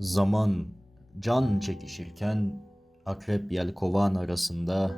Zaman can çekişirken akrep yelkovan arasında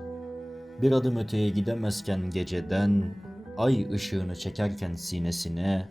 bir adım öteye gidemezken geceden ay ışığını çekerken sinesine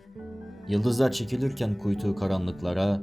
yıldızlar çekilirken kuytuğu karanlıklara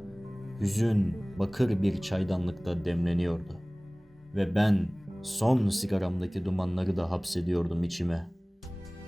hüzün bakır bir çaydanlıkta demleniyordu ve ben son sigaramdaki dumanları da hapsediyordum içime.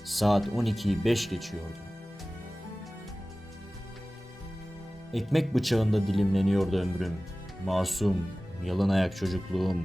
Saat 12'yi 5 geçiyordu. Ekmek bıçağında dilimleniyordu ömrüm. Masum, yalın ayak çocukluğum.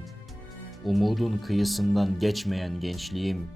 Umudun kıyısından geçmeyen gençliğim.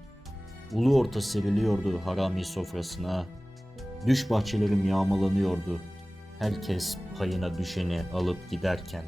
Ulu orta seriliyordu harami sofrasına. Düş bahçelerim yağmalanıyordu. Herkes payına düşeni alıp giderken.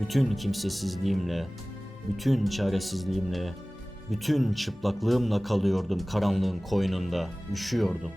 Bütün kimsesizliğimle, bütün çaresizliğimle, bütün çıplaklığımla kalıyordum karanlığın koynunda, üşüyordum.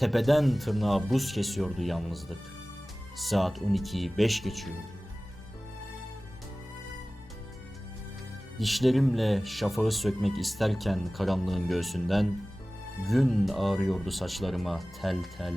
Tepeden tırnağa buz kesiyordu yalnızlık. Saat 12'yi 5 geçiyordu. Dişlerimle şafağı sökmek isterken karanlığın göğsünden gün ağrıyordu saçlarıma tel tel.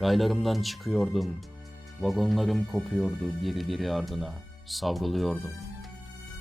Raylarımdan çıkıyordum. Vagonlarım kopuyordu biri biri ardına. Savruluyordum.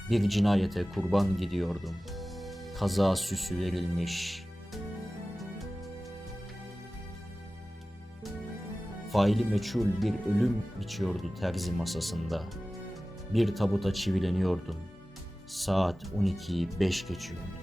Bir cinayete kurban gidiyordum. Kaza süsü verilmiş, Faili meçhul bir ölüm biçiyordu terzi masasında. Bir tabuta çivileniyordum. Saat 12'yi 5 geçiyordu.